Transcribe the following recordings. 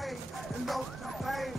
game and lost the fame.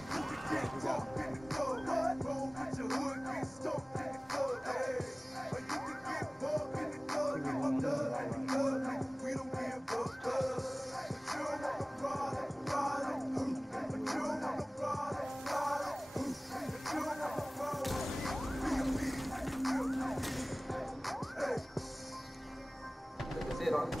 Dude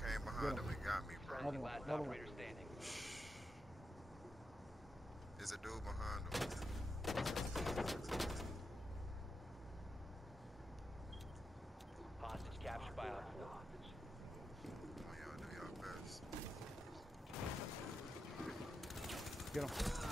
came behind him and got me, bro. Another one, another one. standing. There's a dude behind him. Hostage captured by Op 4. Come on, y'all do y'all best. Get him.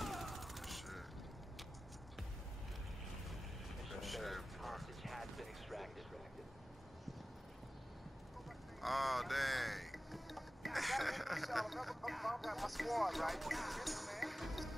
Squad, right?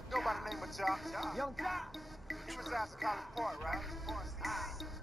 Go by the name of Joc. Young Joc. He resides in College Park, right?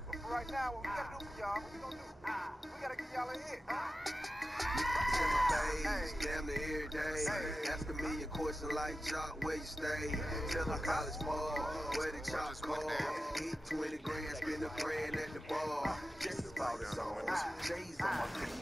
But for right now, what we gotta do for y'all, what we gonna do? We gotta give y'all a hit. in my face, damn near every day. Ask a million questions like Joc, where you stay? Tell a college ball, where the chop call. Eat 20 grand, spend a grand at the bar. Just about his own. J's on my feet,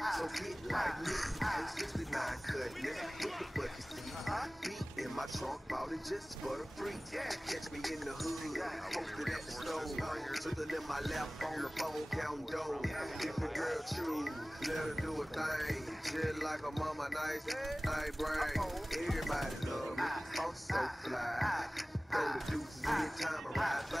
it just for the free. Catch me in the hood, posted at the store. Sitting in my lap on the phone, counting dough. If a girl choose, let her do a thing. Just like a mama, nice, nice brain. Everybody love me, I'm so fly. Throw the deuces anytime I ride by.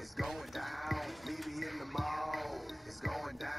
It's going down. Meet me in the mall, it's going down.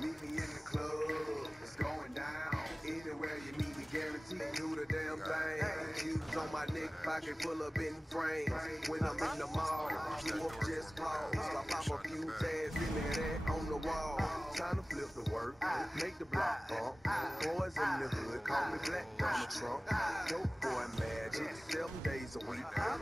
Meet me in the club, it's going down. Anywhere you meet me, guaranteed do the damn thing. Shoes on my neck, pocket full of bent frames. When I'm in the mall, you up just pause. I pop a few tabs in that on the wall. Time to flip the work, make the block bump. Boys in the hood, call me black on the trunk. Dope boy magic, seven.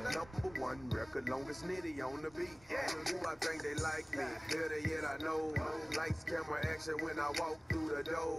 Number one record, longest nitty on the beat. Yeah. Who I think they like me, better yet I know. Lights, camera, action when I walk through the door.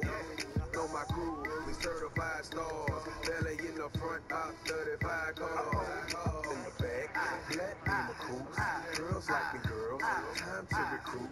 Know my crew, we certified stars. Belly in the front, about 35 cars. In black beamer coops. Girls like me, girls. Time to recruit.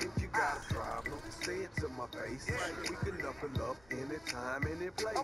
If you got a problem, say it to my face. We can knuckle up anytime, any place.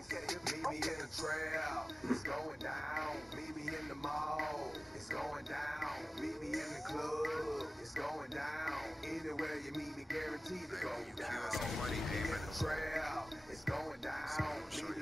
Meet me in the trail, it's going down. Meet me in the mall, it's going down. Meet me in the club, it's going down. Anywhere you meet me, guaranteed to go down. somebody, aim In the trail, it's going down. Meet me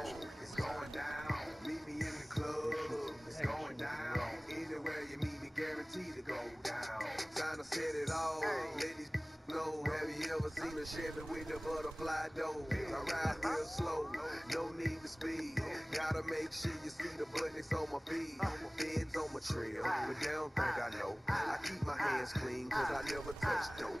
a with the butterfly door? I ride real slow, no need to speed. Gotta make sure you see the buttons on my feet. Feds on my trail, but they don't think I know. I keep my hands clean, cause I never touch dope.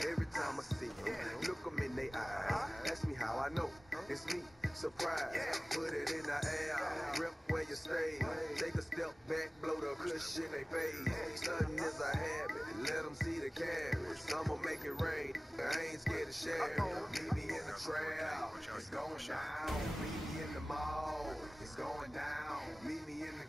Every time I see them, look them in their eyes. Ask me how I know. It's me, surprise. Put it in the air, rip where you stay. Take a step back, blow the cushion they face. Sudden is a habit, let them see the carrots. I'ma make it rain, I ain't scared to share. Meet me in the trail, it's going down. Meet me in the mall, it's going down. Meet me in the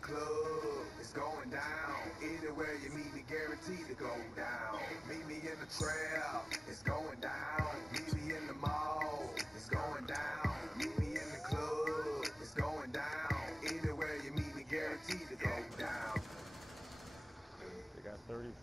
club, it's going down. Anywhere you meet me, guaranteed to go down. Meet me in the trail,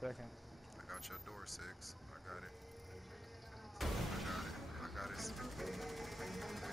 got 30 seconds. I got your door, six. I got it. I got it. I got it. With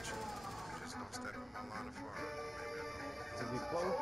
you. You just don't step in my line of fire. Maybe I Is he close?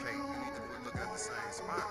Kate, you need to look at the same spot,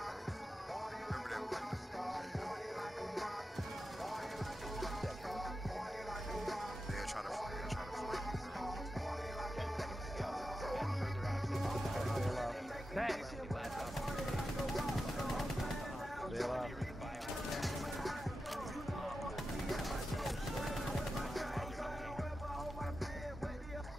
bro. Remember that window?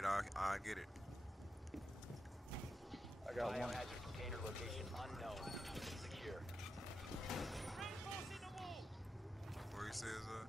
It. I I get it. I got one. Biohazard container location unknown. Secure. Where he says uh.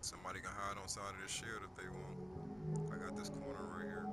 Somebody can hide on side of this shield if they want. I got this corner right here.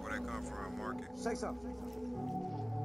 Where that come from? Mark it. Say something.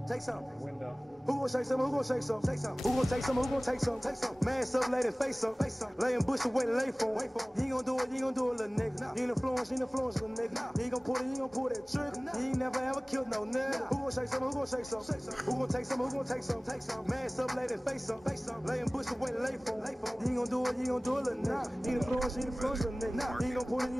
Take something. Window. Who gon' say something? Who gon' say something? Take something. Who gon' take something? Who gon' take something? Take something. Man, up, lay that face up. Face up. Laying bush wait, lay for him. You ain't gon' do it, you gon' do it, little nigga. You ain't influence, you ain't influence, little nigga. You ain't gon' pull it, you ain't gon' pull that trigger. You ain't never ever killed no nigga. Who gon' say something? Who gon' say something? Who gon' take something? Who gon' take something? Take something. Man, up, lay that face up. Face up. Laying bush wait, lay for him. You ain't gon' do it, you ain't gon' do it, little nigga. You ain't influence, you ain't influence, little nigga. You ain't gon' pull it, you ain't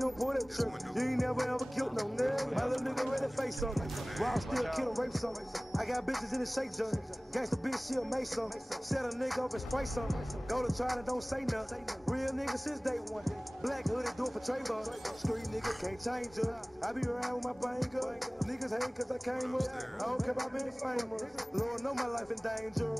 gon' pull that trigger. You ain't never ever killed no nigga. My little nigga ready to face something. While still kill rape something. I got bitches in the shake joint. Gangsta bitch, she a mason. Set a nigga up and spray some. Go to China, don't say nothing. Real nigga since day one. Black hoodie do it for Trayvon. Street nigga can't change us. I be around with my banger. Niggas hate cause I came up. I don't care about being famous. Lord know my life in danger.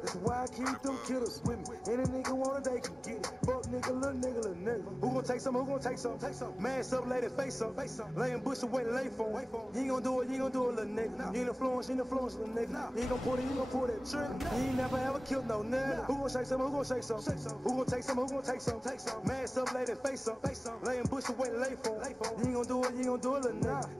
That's why I keep them killers with me. Any nigga want it, they can get it. Fuck nigga, little nigga, little nigga. Who gon' take some? Who gon' take some? Take some. Man, up, lay that face up. Face up. Laying bush away, lay for him. Ain't gon' do it, you ain't gon' do it, little nigga. You ain't influence, ain't influence, little nigga. You ain't gon' pull it, you ain't gon' pull that trick. You ain't never ever killed no nigga. Who gon' shake some? Who gon' shake some? Who gon' take some? Who gon' take some? Take some. Man, up, lay that face up. Face up. Laying bush away, lay for him. You ain't gon' do it, you ain't gon' do it, little nigga. Ain't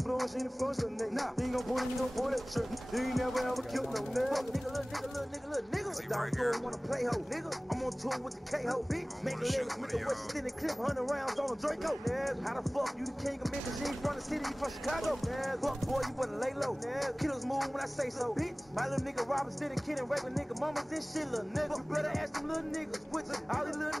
influence, you ain't influence, little nigga. You ain't gon' pull it, you gon' pull that trick. You ain't never ever killed no nigga. Fuck nigga, little nigga, little nigga, little nigga. Is Dog right here? don't wanna play hoe, nigga. I'm on tour with the K-Ho, bitch. Make a shoot with the y'all. West extended clip, 100 rounds on a Draco. Nigga. How the fuck you the king of Memphis? You ain't from the city, you from Chicago. Nigga. Fuck boy, you better lay low. Nigga. Killers move when I say so, bitch. My little nigga Robbins did a kid and raping nigga mamas and shit, little nigga. You better ask them little niggas, which all these little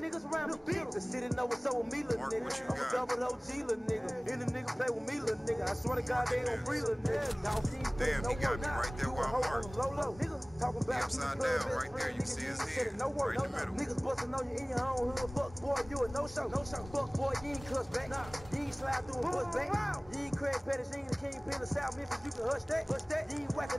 niggas around me, bitch. The city know what's up with me, little Mark, nigga. I'm a double OG, little nigga. Any nigga play with me, little nigga. I swear to God, they don't breathe, little nigga. Dog, you Damn, no he got me right there You where I'm hoe on marked. the Low, low, nigga. Talking about upside down, right there, you see his head, no work, right in the no, no. middle. Niggas busting on you in your own hood. Fuck boy, you a no show. No show. Fuck boy, you ain't cuss back. Nah. You ain't slide through a bus back. You ain't Craig Petties, you ain't the kingpin of South Memphis. You can hush that. Hush that. You ain't whack a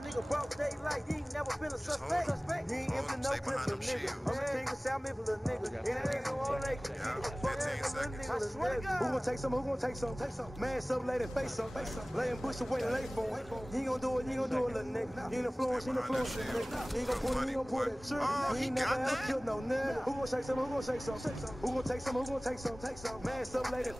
nigga broke daylight. You ain't never been a suspect. Suspect. You ain't empty no clip, little nigga. I'm the king of South Memphis, little nigga. And that ain't no all they can Yeah, get. Fuck 15 that little seconds. nigga, little nigga. Who gon' take some? Who gon' take some? Take some. Man, up, lay that face up. Face up. Laying bush away, lay for him. You ain't gon' do it, you ain't gon' do it, little nigga. You ain't influence, you ain't Behind that influence, little nigga. You ain't gon' pull it, you ain't gon' pull that trigger. Oh, You he ain't never ever killed no nigga. Who gon' shake some? Who gon' shake some? Who gon' take some? Who gon' take some? Take some. Man, up, lay that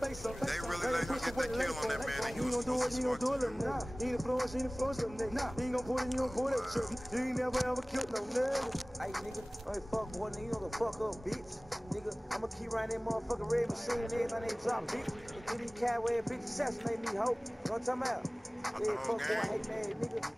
face up. They really let him get that kill on that man, he You was ain't gon' do it, supposed you to ain't gon' do it, little nigga. You ain't influence, you ain't influence, little nigga. You ain't gon' pull it, you ain't gon' pull that trigger. You ain't never ever killed no nigga. Hey nigga, hey fuck boy, nigga, you know the fuck up, bitch. Nigga, I'ma keep riding that motherfucking red machine every time they drop, bitch. And get these Cadillac bitch assassinate me, hoe. You know what I'm talking about? Out the Yeah, whole fuck boy, game. hate man, nigga.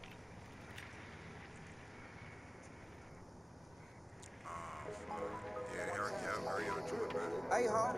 Fuck. Yeah, hurry, yeah, hurry up, join back. Hey, hoe.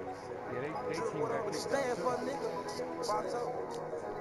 Yeah, they, they team What, got what stand for, nigga? Vato.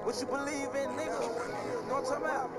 What you believe in, nigga? You know what I'm talking about?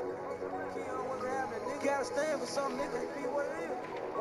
You gotta stand for something, nigga. Be what it is.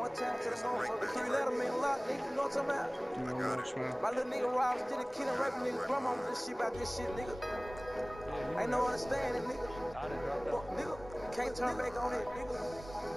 One time to the motherfucker, three letter mean a lot, nigga. You know what I'm talking about? I got it. My little nigga Robbins did a kid and raping nigga grandma with this shit about this shit, nigga. Yeah, Ain't no understanding, nigga. I done dropped Fuck, nigga. Can't turn back on it, nigga.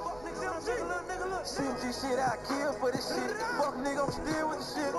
Fuck, nigga, CMG, little nigga, look. CMG shit, I kill for this shit. Fuck, nigga, I'm still with the shit.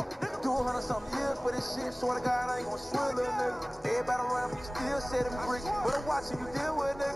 Do a hundred something years for this this shit. Swear to God, I ain't gonna swear, little nigga. Everybody around me still setting bricks. But I'm watching you deal with nigga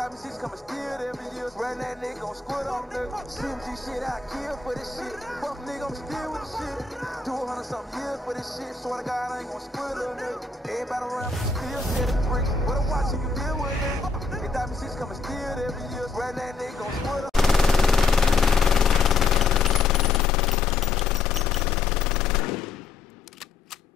copy, she's coming still every year. Run that nigga, on squirt on the CMG shit, I kill for this shit. Buff nigga, I'm still with the shit. 200 something years for this shit. Swear to God, I ain't gon' split a nigga. Everybody around me still setting bricks. But I'm watching you deal with it. They thought me six coming still every year. Run that nigga, gon' squirt